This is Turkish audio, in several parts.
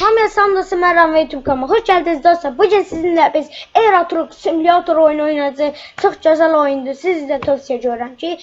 Hamıya samdası Meram ve YouTube kanalıma hoş geldiniz dostlar. Bugün sizinle biz Era Truck Simulator oyunu oynayacağız. Çok güzel oyundu. Siz de tavsiye ediyorum ki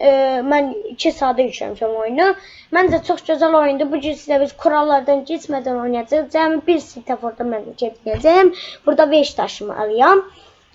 e, ben 2 saate yüklemişim oyunu. Bence çok güzel oyundu. Bugün size biz kurallardan geçmeden oynayacağız. Yani bir sitaforda ben geçmeyeceğim. Burada 5 taşımı alayım.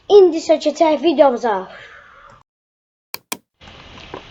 İndi ise geçək videomuza.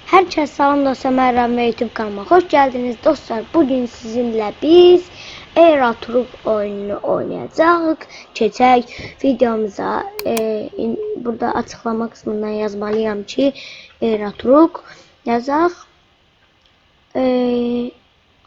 Herkese selam dostlar Meryem ve YouTube kanalıma hoş geldiniz dostlar. Bugün sizinle biz Era Truck oyununu oynayacağız. Keçək videomuza e, in, burada açıklama kısmından yazmalıyam ki Era Truck yazaq. E,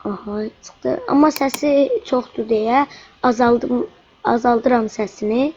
aha çıxdı. Amma səsi çoxdur deyə azaldım azaldıram səsini.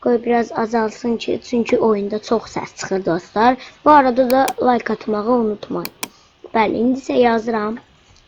Qoy biraz azalsın ki, çünki oyunda çox səs çıxır dostlar. Bu arada da like atmağı unutmayın. Bəli, indi isə yazıram.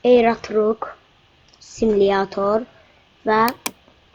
Era Truck Simulator və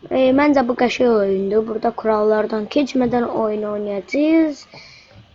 e, məncə bu qəşəng oyundur. Burada kurallardan keçmədən oyun oynayacağız.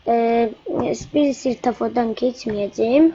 E, bir sirtafodan keçməyəcəyim.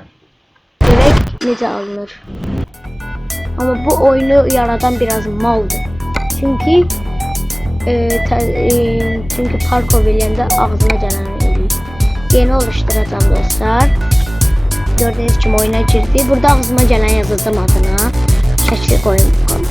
Görək necə alınır. Ama bu oyunu yaradan biraz maldır. Çünkü e, e, çünkü parkur bilende ağzına eləyir. Yeni oluşturacağım dostlar. Gördüğünüz gibi oyuna girdi. Burada ağzıma gelen yazacağım adına. Şəkil koy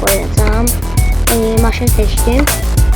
koyacağım. E, maşın seçtim.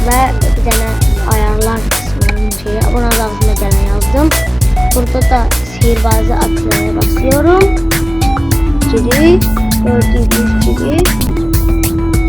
Ve bir tane ayarlar kısmının şeyi. Buna da ağzıma gelen yazdım. Burada da sihirbazı atmaya basıyorum. Geri gördüğünüz gibi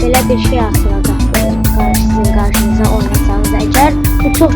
böyle bir şey atılacak sizin karşınıza oynatsanız eğer bu çok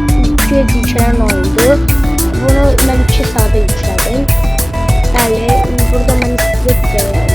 göz yüklen oyundu bunu ben 2 saate yükledim yani burada script aldım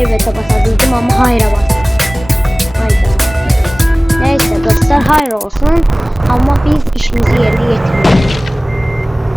ee, evet basabildim ama hayra bastım hayda neyse dostlar hayır olsun ama biz işimizi yerine getirmeyiz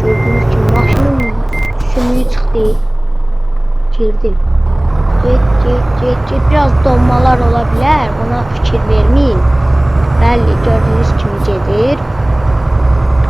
gördüğünüz gibi maşının sümüğü çıktı girdim Get get get get biraz donmalar olabilir. Buna fikir vermeyin. Belli gördüğünüz gibi gelir.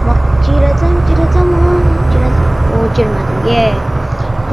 Bak gireceğim gireceğim ha. Gireceğim. O girmedim. Ye.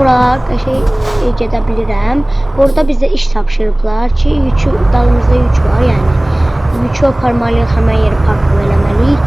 Bura şey e, gedebilirim. Burada bize iş tapşırıblar ki yükü dalımızda yük var yani. Yükü aparmalıyıq hemen yeri parkov eləməliyik.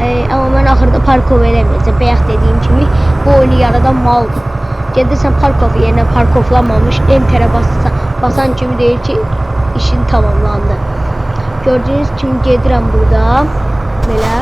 E, amma mən axırda parkov eləməyəcəm. Bayaq dediyim kimi bu oyunu yaradan maldır. Gelirsen parkov yerine parkovlamamış enter'e bassan, basan kimi değil ki işin tamamlandı. Gördüğünüz kimi gedirəm burada. Belə.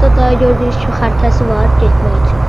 Burada da gördüğünüz kimi xəritəsi var getmək üçün.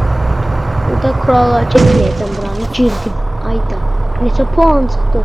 Burada kurallar keçməyəcəm buranı. Girdim. Ayda. Neçə puan çıxdı?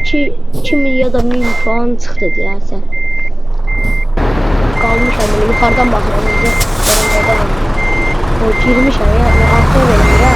2 2000 ya da 1000 puan çıxdı deyəsən. Qalmışam elə yuxarıdan baxıram. Görəm o girmiş ya ya arka verin ya.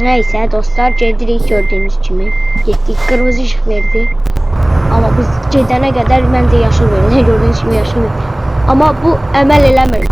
Neyse dostlar gedirik gördüğünüz kimi. Getdik kırmızı ışık verdi. Ama biz gedene kadar bence yaşıl verdi. gördüğünüz gibi yaşıl verdi. Ama bu emel eləmir.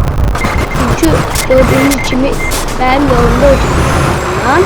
Çünkü gördüğünüz gibi benim yolumda ödülüyorum.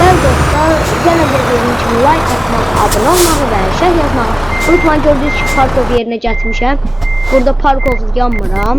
Ben dostlar de dediğim gibi like atmak, abone olmağı ve şey yazmağı unutmayın gördüğünüz gibi parkov yerine getmişəm. Burada parkov yanmıram.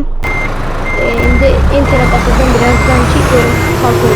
Ee, indi enter'e basacağım birazdan ki görüm parkov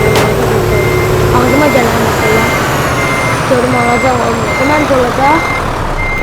Ağzıma gelen mesela görüm alacak olmuyorsa bence olacak.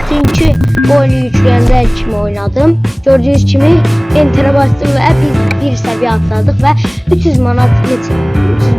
Çünkü bu oyunu yükləyəndə kimi oynadım. Gördüğünüz kimi enter'e bastım ve biz bir seviye atladık ve 300 manat 300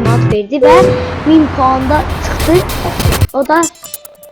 manat verdi ve 1000 puanda çıktı. O da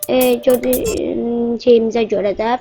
e, gördüğünüz şeyimize göre de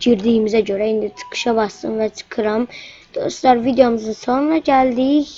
girdiğimize göre indi çıkışa bastım ve çıkıram. Dostlar videomuzun sonuna geldik.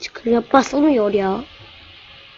Çıkıyor basılmıyor ya.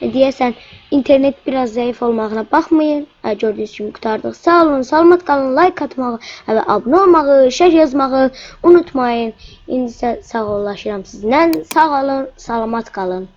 E, deyəsən internet biraz zəif olmağına baxmayın. E, gördüyünüz kimi qutardıq. Sağ olun, salamat qalın, like atmağı və abunə olmağı, şərh yazmağı unutmayın. İndi isə sağollaşıram sizlə. Sağ olun, salamat qalın.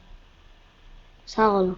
Sağ olun.